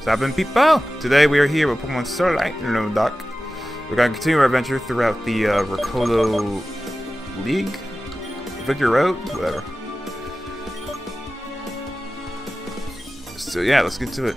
What's happening, people? Today we are here with Pokemon Solar Light and Lunar Dark. We're going to continue our adventure throughout the uh, Ricolo League? Victory Road? Whatever. So yeah, let's get to it.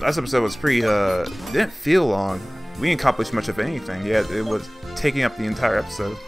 Last episode was pretty, uh, didn't feel long. We didn't accomplish much of anything yet. It was taking up the entire episode.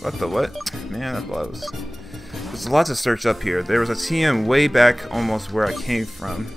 What the what? Man, that blows. There's a lot to search up here. There was a TM way back almost where I came from.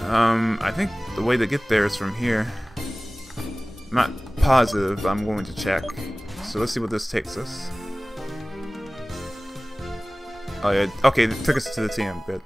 Um, I think the way to get there is from here. I'm not positive, I'm going to check. So let's see what this takes us. Oh yeah, okay, it took us to the TM, good.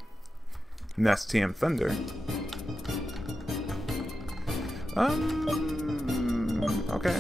And that's TM Thunder. Um, okay.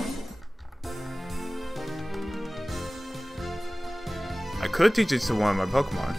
I could teach it to one of my Pokemon.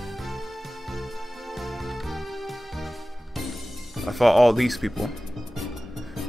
I fought all these people.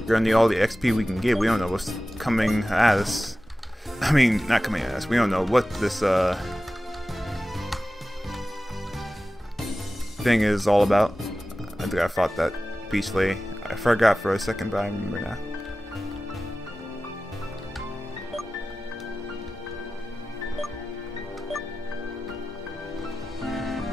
We're gonna need all the XP we can get. We don't know what's coming at us. I mean, not coming at us. We don't know what this uh, thing is all about. I think I fought that beach lady. I forgot for a second, but I remember now.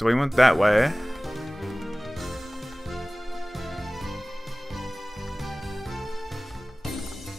So we went that way.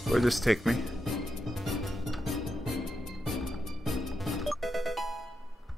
Where'd this take me?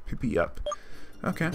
PP up. Okay.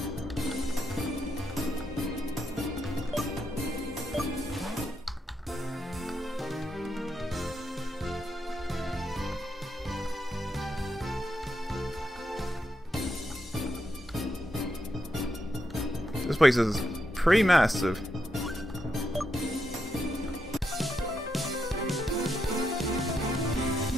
Place is pretty massive.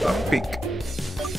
Oh, peek.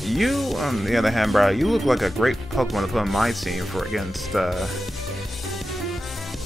You, on the other hand, bro, you look like a great Pokemon to put on my team for against, uh,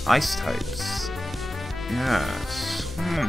ice types. Yes. Hmm.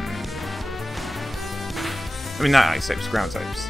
I mean, not ice types, ground types.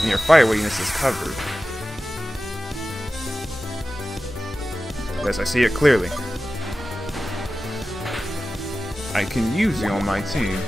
And your fire weakness is covered. Yes, I see it clearly. I can use you on my team.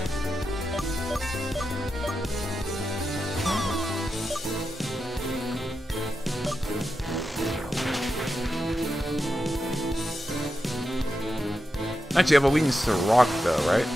Actually, I have a weakness to rock, though, right?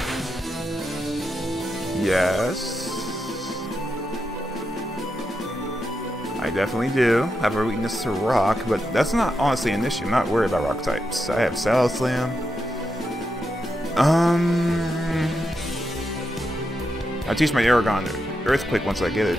Yes. I definitely do have a weakness to rock, but that's not honestly an issue. I'm not worried about rock types. I have Saddle Slam. Um, I teach my Aragon Earthquake once I get it.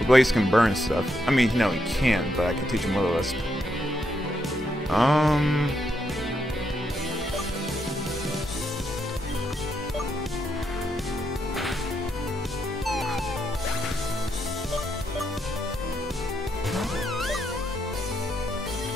The Blaze can burn stuff. I mean, no, he can, but I can teach him Will-O-Wisp. Um,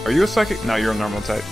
Are you a psychic? No, you're a normal type.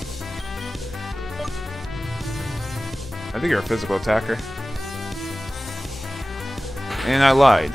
I think you're a physical attacker. And I lied.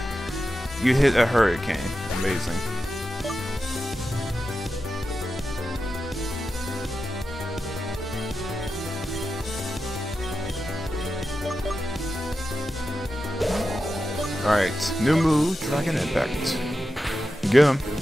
You hit a hurricane. Amazing. Alright, new move, Dragon Impact. Get him.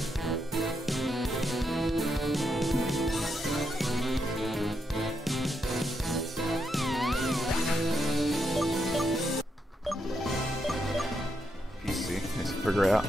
Figure out.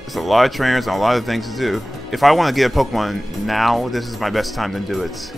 There's a lot of trainers and a lot of things to do. If I want to get a Pokemon now, this is my best time to do it.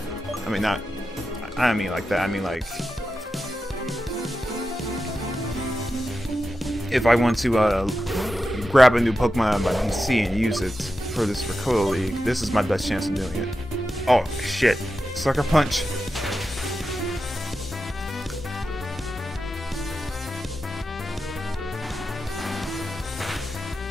I mean, not... I don't mean like that. I mean like... If I want to uh, grab a new Pokemon on my PC and use it, for this Ricotta League, this is my best chance of doing it. Oh, shit. Sucker Punch.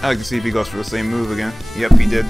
I like to see if he goes for the same move again. Yep, he did.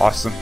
Awesome.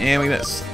And we missed.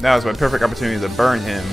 That was my perfect opportunity to burn him.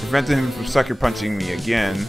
Prevented him from sucker punching me again.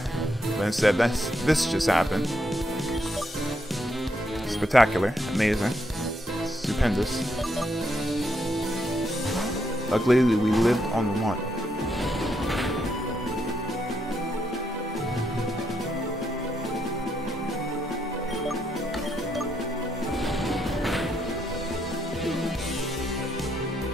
But instead, this, this just happened. Spectacular. Amazing. Stupendous. Luckily, we lived on the one.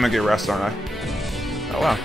I'm gonna get rest, aren't I? Oh wow.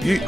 You.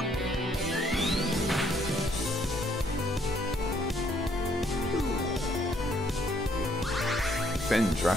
Fendra.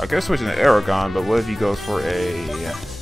I could switch into Aragon, but what if he goes for a...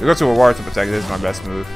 We go to a water to protect. This is my best move.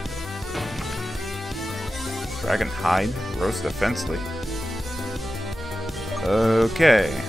Dragon hide. Roast defensively. Okay.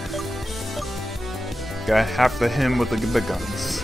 Got half the him with the big guns.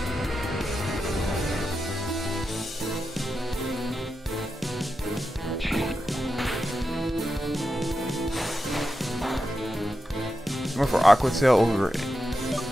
Going for Aqua Tail over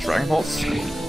Dragon Pulse?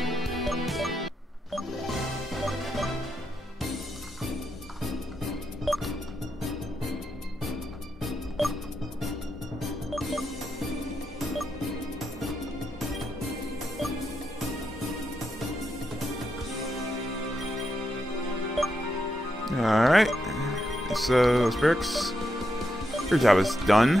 Your job is done.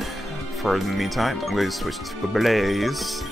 For the meantime, I'm going to switch to Blaze.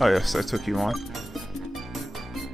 Oh yes, I took you on.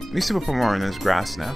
Let me see what more in this grass now.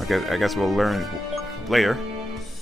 I guess, I guess we'll learn later.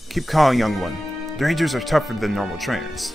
Keep calm, young one. The Rangers are tougher than normal trainers.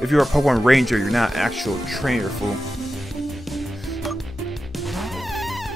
If you're a Pokemon Ranger, you're not an actual trainer, fool.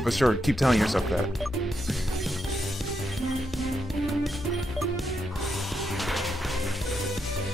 But sure, keep telling yourself that.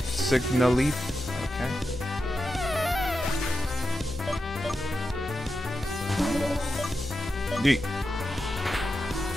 Signal Leaf? Okay. Yeet.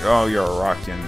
Oh, you're rocking.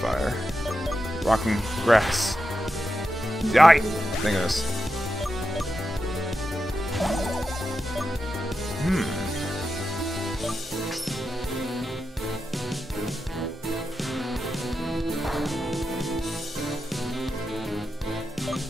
Fire. Rocking grass. Die! Of this. Hmm.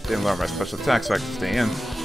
Didn't learn my special attack so I can stay in.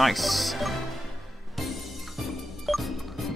Nice.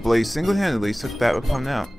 Blaze single-handedly took that opponent out.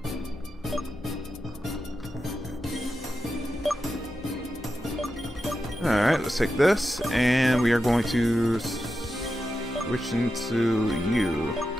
Alright, let's take this, and we are going to switch into you.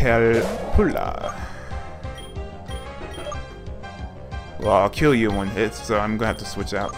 Calpula. Well, I'll kill you in one hit, so I'm gonna have to switch out.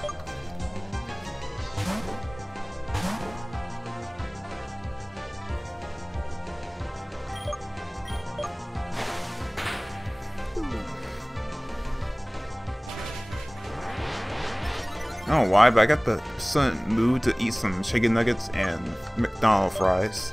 I don't know why, but I got the sudden mood to eat some chicken nuggets and McDonald's fries.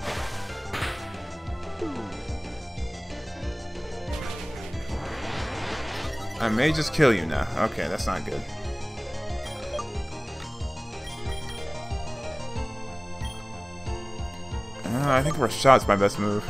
I may just kill you now. Okay, that's not good. Uh, I think Rashad's my best move.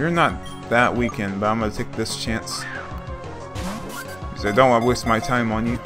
You're not that weakened, but I'm gonna take this chance. Because I don't want to waste my time on you.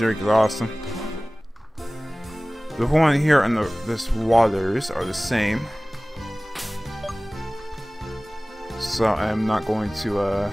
Jerk is awesome. The one here and the this waters are the same. So I'm not going to uh,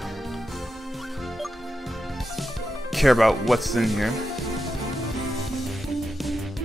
care about what's in here.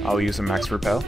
I'll use a max repel.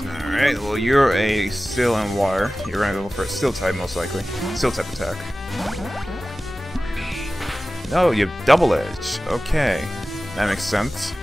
Alright, well you're a still and water. You're gonna go for a steel type most likely. Steel type attack. No, you have double edge. Okay. That makes sense.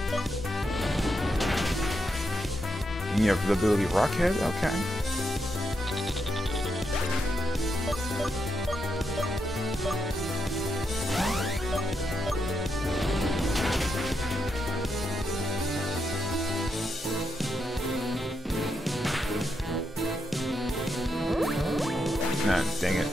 You have the ability Rockhead? Okay. Nah, dang it.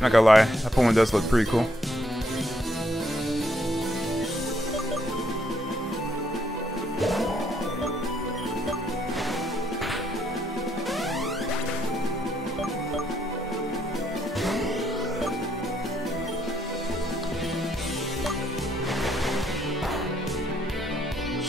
Not gonna lie, that Pokemon does look pretty cool.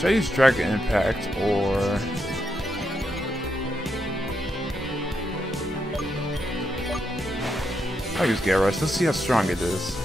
Should I use Dragon Impact or... I'll use Garrus. Let's see how strong it is.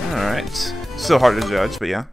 Alright. Still hard to judge, but yeah.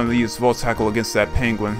Wanted to use Volt Tackle against that penguin.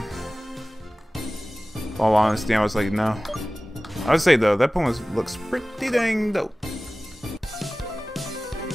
All honesty, I was like, no. I would say though, that Penguin looks pretty dang dope.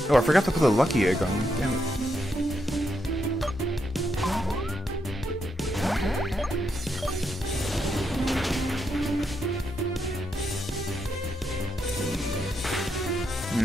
Oh, I forgot to put the lucky egg on. Damn it.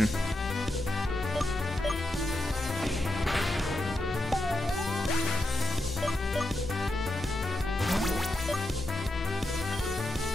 Hmm.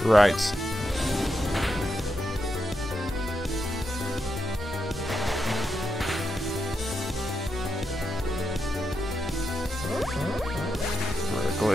Right. Vertical.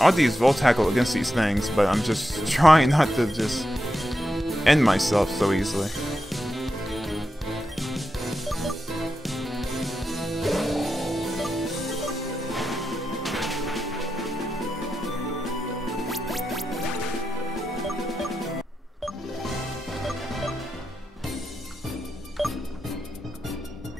I want to use Volt Tackle against these things, but I'm just trying not to just end myself so easily.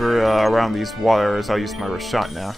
For uh, around these waters, I'll use my shot now.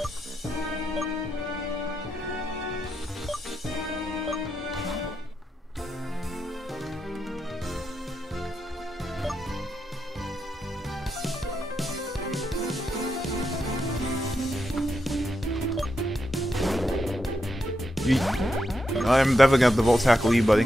I'm definitely gonna have to Volt Tackle you, buddy.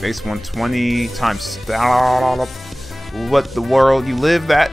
Base 120 times... What the world? You live that?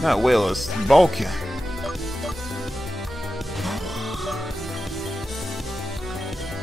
Not Willis, Vulcan.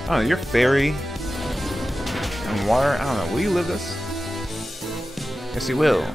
Oh, you're fairy and water. I don't know. Will you live this? Yes, he will.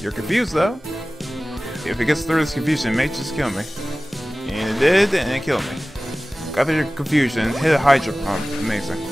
You're confused though. If it gets through this confusion, it may just kill me. Did, and it killed me. Got your confusion, hit a Hydro Pump. Amazing.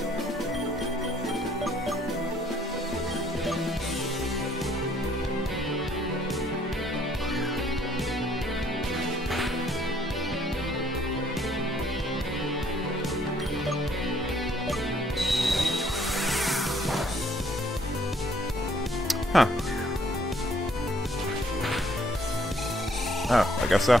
Oh, I guess so.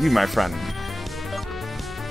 You, my friend,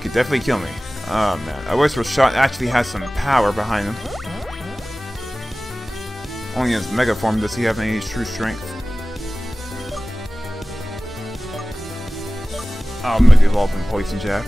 could definitely kill me. Oh man, I wish Rashad actually has some power behind him. Only in his mega form does he have any true strength. Oh, Mega Evolve and Poison Jab.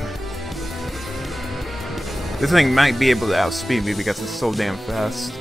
This thing might be able to outspeed me because it's so damn fast.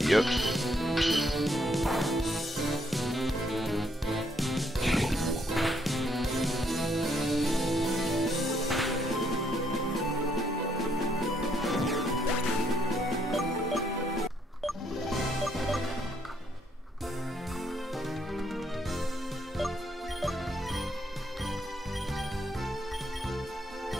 Yep.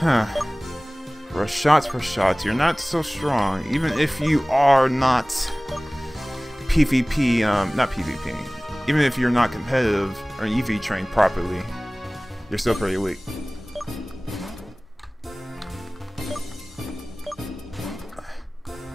Huh. For shots for shots, you're not so strong. Even if you are not PvP, um, not PvP. Even if you're not competitive or EV trained properly, you're still pretty weak.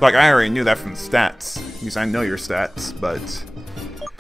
Like, I already knew that from the stats, because I know your stats, but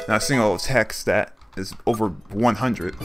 not a single attack stat is over 100.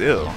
Still.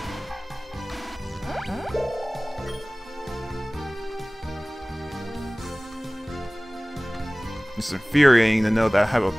It's infuriating to know that I have a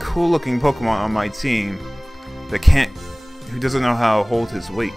cool looking Pokemon on my team that can't, who doesn't know how to hold his weight.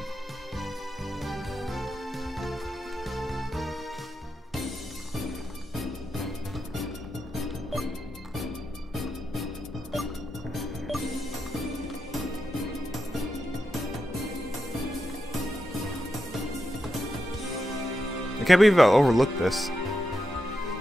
I can't believe I overlooked this.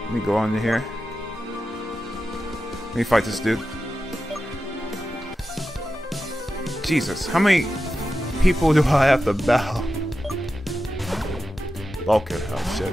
Let me go on here. Let me fight this dude. Jesus, how many people do I have to battle? Okay, oh shit.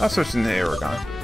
I'll switch into Aragon.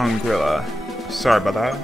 Congrilla. Sorry about that.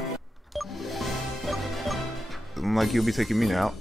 Like you'll be taking me out.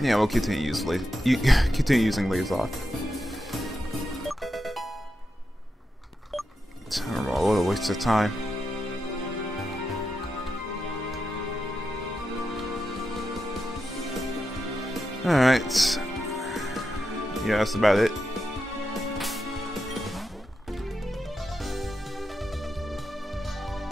Yeah, we'll continue use continue using lasers off. Terrible, what a waste of time. That's about it.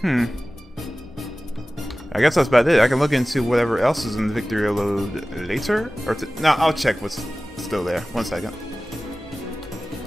Hmm. I guess that's about it. I can look into whatever else is in the victory load later. Or no, I'll check what's still there. One second.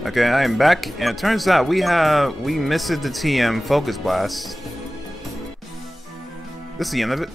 Okay, I am back, and it turns out we have we missed the TM Focus Blast. This is the end of it.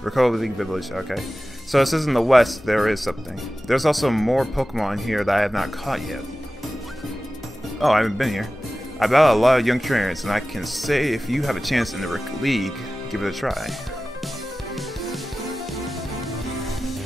The Village. Okay, so it says in the west there is something. There's also more Pokemon here that I have not caught yet. Oh, I haven't been here. I battle a lot of young trainers, and I can say if you have a chance in the league, give it a try.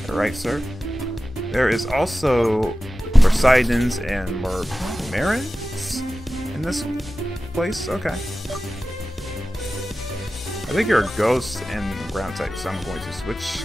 Alright, sir. There is also Poseidons and Marmarins in this place? Okay. I think you're a ghost and ground type, so I'm going to switch.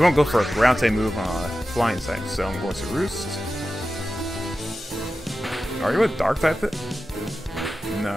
He won't go for a ground type move on a flying type, so I'm going to Roost. Are you a dark type? No.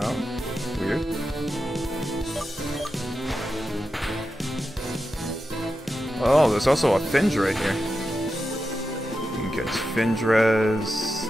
Weird. Oh, there's also a Findra right here. You can catch Findras.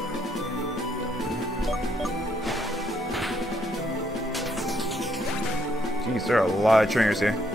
Jeez, there are a lot of trainers here.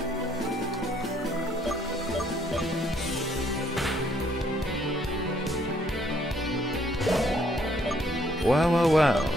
Well, well, well.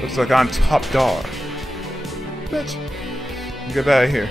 Looks like I'm top dog. Bitch. Get out of here.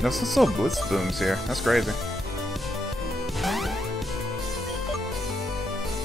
No, some still blitz booms here. That's crazy.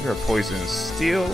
You're a poison steel.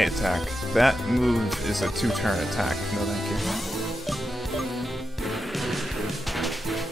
Sky attack. That move is a two-turn attack. No thank you.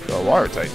Go water type.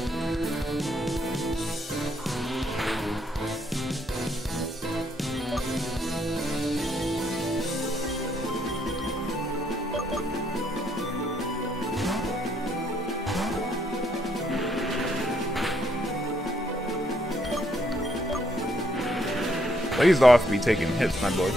Blaze off be taking hits, my boy.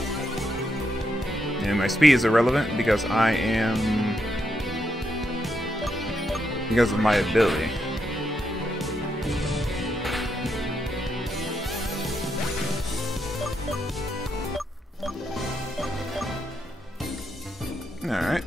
And my speed is irrelevant because I am... Because of my ability. Alright.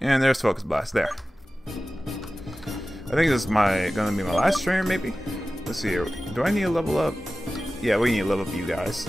And there's Focus Blast, there. I think this is my gonna be my last trainer, maybe? Let's see here. Do I need to level up? Yeah, we need to level up you guys.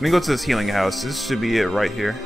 Let me go to this healing house. This should be it right here.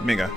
Mega.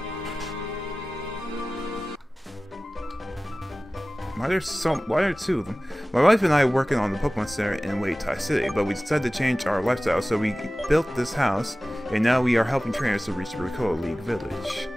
Why are there so why are two of them? My wife and I are working on the Pokemon Center in Waitai City, but we decided to change our lifestyle, so we built this house, and now we are helping trainers to reach the Ricola League Village.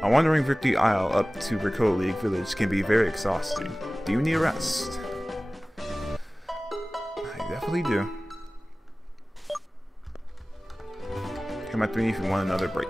A wandering Victory Isle up to Ricola League Village can be very exhausting. Do you need a rest? I definitely do. Come at me if you want another break.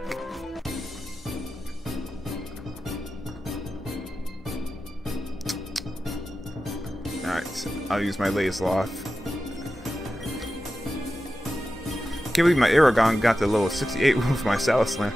Alright, I'll use my Laceloth. Can't believe my Aragon got the level 68 with my Salad.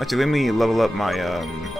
Actually, let me level up my, um...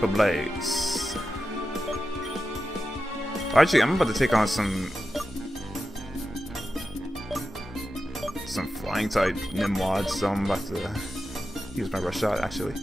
Blaze. Actually, I'm about to take on some... flying type Nimwads, so I'm about to use my rush shot, actually.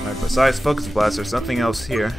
Alright, besides Focus Blast, there's nothing else here.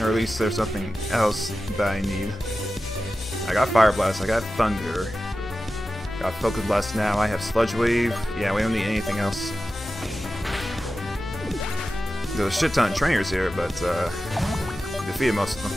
Or at least there's something else that I need. I got Fire Blast, I got Thunder. Got Focus Blast now, I have Sludge Wave. Yeah, we don't need anything else. There's a shit ton of trainers here, but uh, defeated most of them.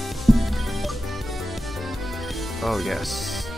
Oh yes.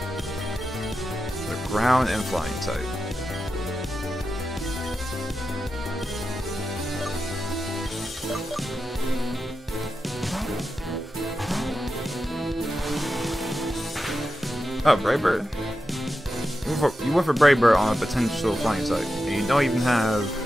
The ground and flying type. Oh, Brave Bird. You went for, you went Brave Bird on a potential flying type, and you don't even have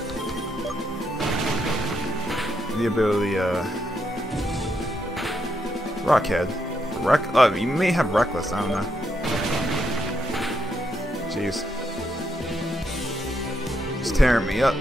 the ability, uh... Rockhead. Wreck? Oh, you may have Reckless, I don't know. Jeez. It's tearing me up.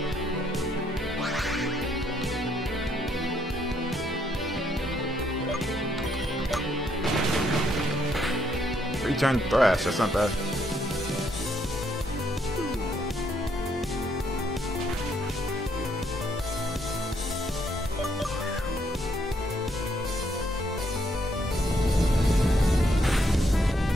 Return Thrash, that's not bad.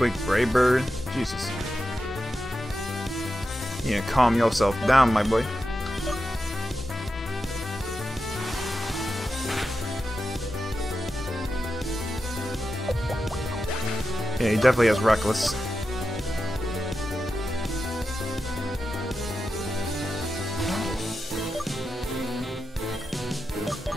Earthquake Brave Bird. Jesus. You need to calm yourself down, my boy. Yeah, he definitely has Reckless.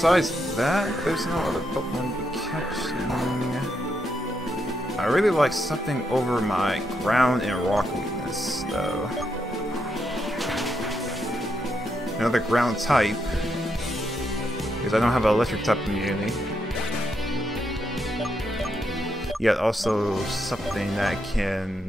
Besides that, there's no other Pokemon to be catching. I really like something over my ground and rock weakness, though. Another ground type. Because I don't have an electric type immunity. Yet also something that can...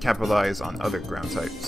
capitalize on other ground types.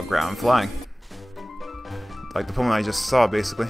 Ground flying. Like the Pokemon I just saw, basically.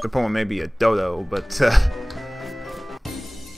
The Pokemon may be a Dodo, but uh,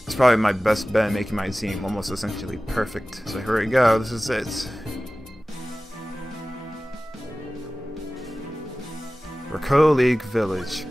it's probably my best bet making my team almost essentially perfect. So here we go, this is it. Rakoto League Village.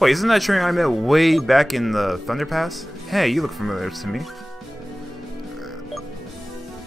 Wait, isn't that train I met way back in the Thunder Pass? Hey, you look familiar to me.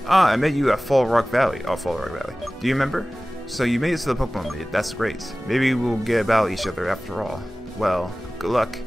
Ah, I met you at Fall Rock Valley. Oh, Fall Rock Valley. Do you remember? So you made it to the Pokemon League. That's great. Maybe we'll get about each other after all. Well, good luck.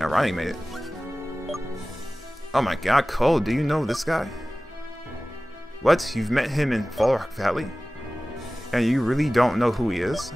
Now Ronnie made it. Oh my god, Cole, do you know this guy? What? You've met him in Fall Rock Valley? And you really don't know who he is?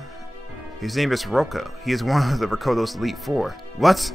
His name is Roko. He is one of the Rakoto's Elite Four. What?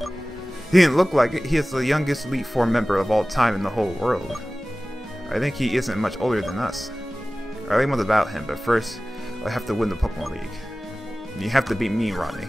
He didn't look like it. He is the youngest Elite Four member of all time in the whole world. I think he isn't much older than us. I really more about him, but first, I have to win the Pokemon League. You have to beat me, Ronnie.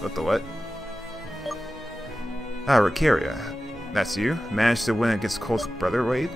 What the what? Ah, Rickaria. That's you? Managed to win against Cole's brother, Wade?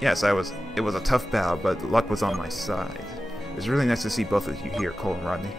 Yes, I was. It was a tough battle, but luck was on my side. It's really nice to see both of you here, Cole and Rodney.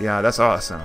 Yeah, that's awesome.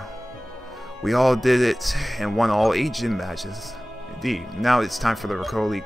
We all did it and won all eight gym matches. Indeed. Now it's time for the Rakoto League,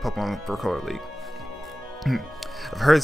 Pokemon Rakoto League. I've heard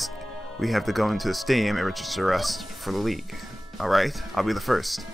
we have to go into the stadium and register us for the league. Alright, I'll be the first.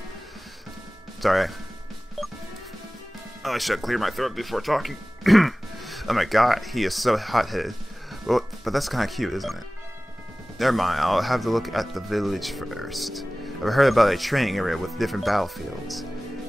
Sorry. Oh, I should clear my throat before talking. oh my god, he is so hot-headed. Well, but that's kind of cute, isn't it? Never mind, I'll have to look at the village first. I've heard about a training area with different battlefields.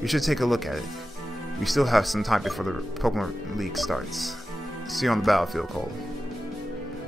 You should take a look at it. We still have some time before the Pokemon League starts. See you on the battlefield, Cole.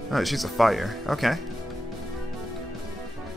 Oh, she's a fire. Okay.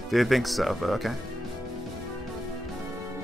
Didn't think so, but okay.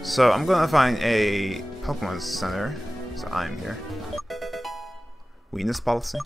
So, I'm gonna find a Pokemon Center. So, I'm here. Weakness policy?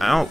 I don't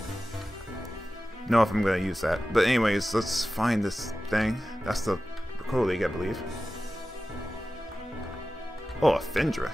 know if I'm gonna use that. But anyways, let's find this thing. That's the Recruit League, I believe. Oh, Findra.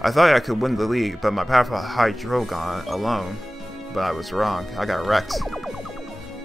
I thought I could win the league, but my powerful Hydreigon alone. But I was wrong. I got wrecked.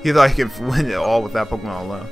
He thought he could win it all with that Pokemon alone.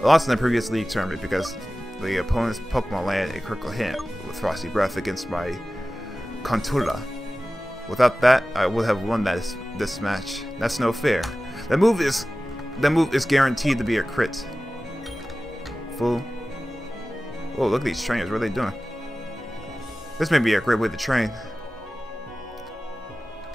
I lost in the previous league tournament because the opponent's Pokemon landed a critical hit with Frosty Breath against my Contura. Without that, I would have won this this match. That's no fair. That move is that move is guaranteed to be a crit. Fool. Oh, look at these trainers. What are they doing? This may be a great way to train.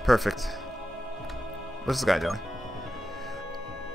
Perfect. What's this guy doing?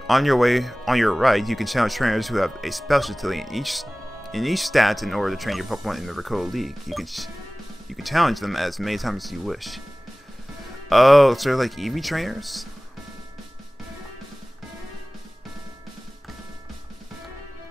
On your way, on your right, you can challenge trainers who have a specialty in each in each stat in order to train your Pokemon in the Recruit League. You can you can challenge them as many times as you wish. Oh, so they're like EV trainers?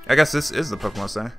I guess this is the Pokemon Center.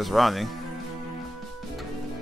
There's Ronnie.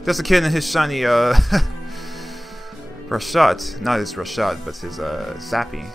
That's a kid in his shiny, uh... Rashad. Not his Rashad, but his, uh, Zappy.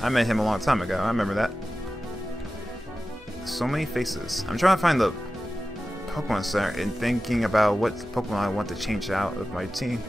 I met him a long time ago. I remember that. So many faces. I'm trying to find the Pokemon Center and thinking about what Pokemon I want to change out of my team.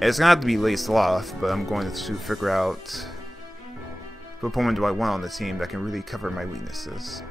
It's gonna have to be Laceloth, but I'm going to figure out what Pokemon do I want on the team that can really cover my weaknesses.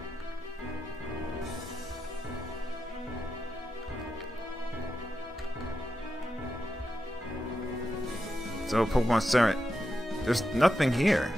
So Pokemon Center, there's nothing here.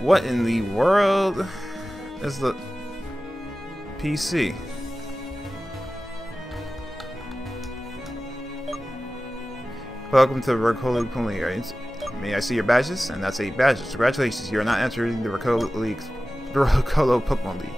What in the world is the PC? Welcome to the Recolo League. May I see your badges? And that's eight badges. Congratulations, you are not entering the Recolo League, Recolo Pokemon League.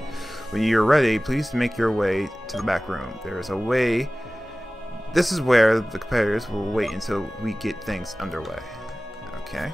When you're ready, please make your way to the back room. There is a way... This is where the competitors will wait until we get things underway. Okay.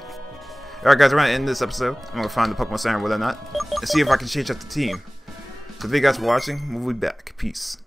Alright guys, we're gonna end this episode. I'm gonna find the Pokemon Center, whether or not, and see if I can change up the team. So thank you guys for watching. We'll be back. Peace.